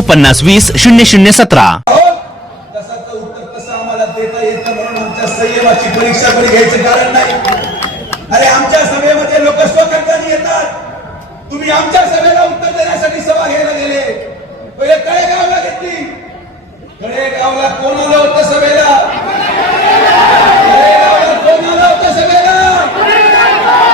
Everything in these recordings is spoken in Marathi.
पन्नास वीस शून्य शून्य सतरा. संयमाची परीक्षा घ्यायचं कारण नाही. अरे आमच्या सभेमध्ये लोक येतात. तुम्ही आमच्या सभेला उत्तर देण्यासाठी सभा घ्यायला गेले. पहिले कळेगावला घेतली. कळेगावला कोण आलं होतं सभेला? कळेगावला कोण आलं होतं सभेला?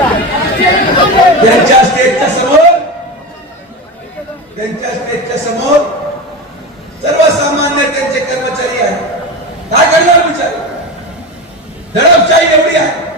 त्यांच्या स्टेजच्या समोर त्यांच्या स्टेजच्या समोर सर्वसामान्य त्यांचे कर्मचारी आहेत. काय करणार विचार? दडपशाही एवढी आहे.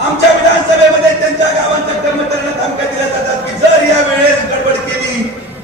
आमच्या विधानसभेमध्ये त्यांच्या गावांच्या कर्मचाऱ्यांना धमक्या दिल्या जातात की जर या वेळेस गडबड केली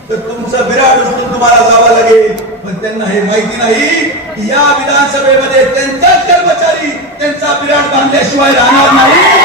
तर तुमचं बिराड उचलून तुम्हाला जावं लागेल. पण त्यांना हे माहिती नाही की या विधानसभेमध्ये त्यांचाच कर्मचारी त्यांचा बिराड बांधल्याशिवाय राहणार नाही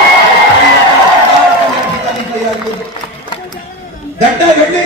घटना घडली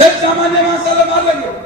तर सामान्य माणसाला मारलं गेलं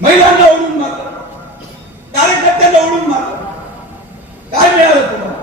महिलांना ओढून मारलं कार्यकर्त्यांना ओढून मारलं काय मिळालं तुम्हाला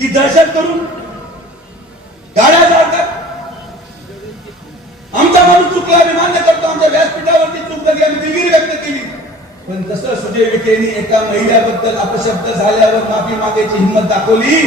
ती दहशत करून गाड्या जाळतात. आमचा माणूस चुकला आम्ही मान्य करतो आमच्या व्यासपीठावरती चूक झाली आम्ही दिलगिरी व्यक्त केली. पण तसं सुजय विखेनी एका महिलेबद्दल अपशब्द झाल्यावर माफी मागायची हिंमत दाखवली.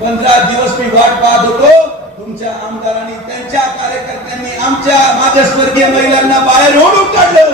पंधरा दिवस मी वाट पाहत होतो. तुमच्या आमदारांनी त्यांच्या कार्यकर्त्यांनी आमच्या मागासवर्गीय महिलांना बाहेर ओढून काढलं.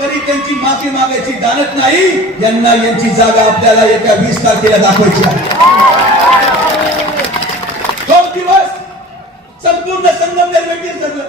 तरी त्यांची माफी मागायची जाणत नाही. यांना यांची जागा आपल्याला येत्या वीस तारखेला दाखवायची आहे तो दिवस संपूर्ण संगमनेर वेटीस धरलं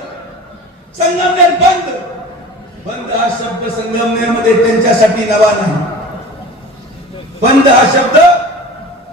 संगमनेर बंद बंद हा शब्द संगमनेरमध्ये त्यांच्यासाठी नवा नाही बंद हा शब्द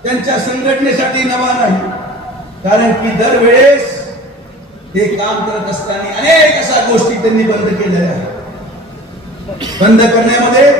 त्यांच्या संघटनेसाठी नवा नाही कारण की दरवेळेस हे काम करत असताना अनेक अशा गोष्टी त्यांनी बंद केलेल्या आहेत. बंद करण्यामध्ये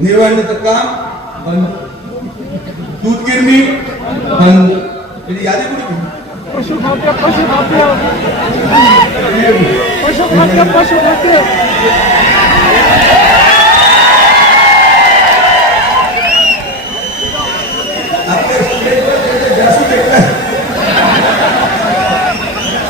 निवडणूक काम बंद. दूध गिरणी बंद. त्याची यादी कुठे केली? आपल्या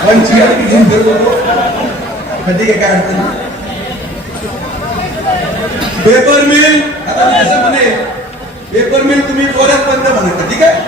पण चियार घेऊन फिरतो कधी म्हणजे काय अडचण पेपर मिल आता मी असं म्हणे पेपर मिल तुम्ही जोरात बंद म्हणा ठीक आहे?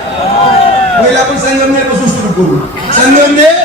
पहिला आपण संगमनेरपासून सुरू करू Sangamner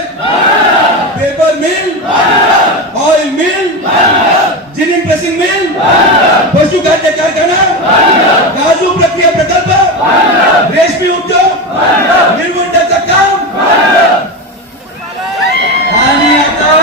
paper mill oil mill ginning pressing mill पशु खाद्य कारखाना काजू प्रक्रिया प्रकल्प रेशमी उद्योग निर्वंडाचं काम आणि आता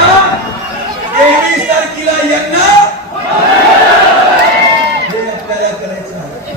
तेवीस तारखेला यांना हे आपल्याला करायचं आहे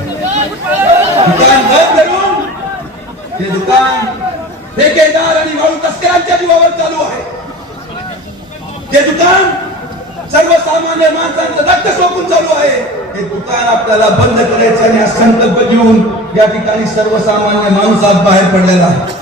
दुकान बंद करून हे दुकान ठेकेदार आणि वाळू तस्करांच्या जीवावर चालू आहे. हे दुकान सर्वसामान्य माणसांचं रक्त सोपून चालू आहे. हे दुकान आपल्याला बंद करायचं आणि हा संकल्प घेऊन या ठिकाणी सर्वसामान्य माणूस आज बाहेर पडलेला आहे.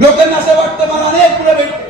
लोकांना असं वाटतं मला अनेक मुलं भेट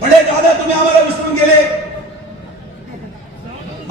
म्हणजे दादा तुम्ही आम्हाला विसरून गेले.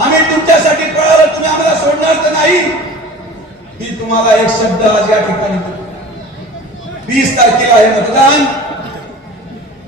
आम्ही तुमच्यासाठी पळालो तुम्ही आम्हाला सोडणार तर नाही. मी तुम्हाला एक शब्द आज या ठिकाणी देतो. वीस तारखेला आहे मतदान.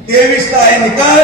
तेवीसला आहे निकाल.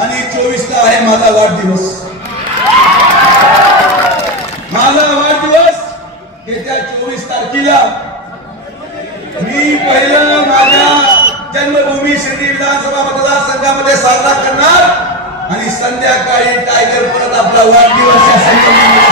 आणि चोवीसला आहे माझा वाढदिवस. माझा वाढदिवस येत्या चोवीस तारखेला. मी पहिलं माझ्या जन्मभूमी शिर्डी विधानसभा मतदारसंघामध्ये साजरा करणार. आणि संध्याकाळी टायगर परत आपला वाढदिवस या संघामध्ये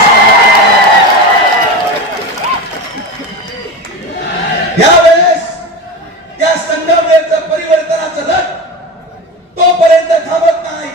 यावेळी त्या संगमनेरचं परिवर्तनाचं रथ तोपर्यंत थांबत नाही.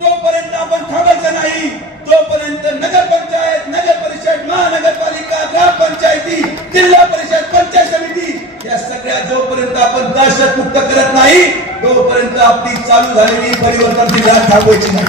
तोपर्यंत आपण थांबायचं नाही. तोपर्यंत नगरपंचायत नगर परिषद महानगरपालिका ग्रामपंचायती जिल्हा परिषद पंचायत समिती या सगळ्या जोपर्यंत आपण दहशत मुक्त करत नाही तोपर्यंत आपली चालू झालेली परिवर्तनाची जिल्ह्यात थांबवायची नाही.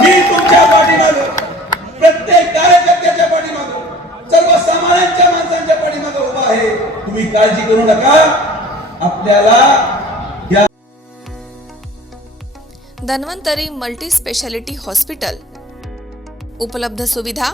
मी तुमच्या पाठीमाग प्रत्येक कार्य सर्वसामान्यांच्या माणसांच्या पाठीमागे उभा आहे. तुम्ही काळजी करू नका. आपल्याला धन्वंतरी मल्टी स्पेशालिटी हॉस्पिटल. उपलब्ध सुविधा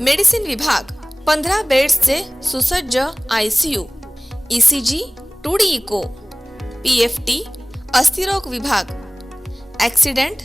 मेडिसिन विभाग पंधरा बेड्सचे सुसज्ज I C U E C G two D echo P F T अस्थिरोग विभाग. ॲक्सिडेंट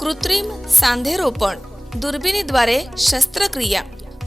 कृत्रिम सांधेरोपण दुर्बिणीद्वारे शस्त्रक्रिया.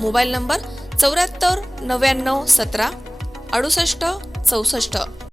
मोबाईल नंबर चौऱ्याहत्तर नव्याण्णव सतरा अडुसष्ट चौसष्ट.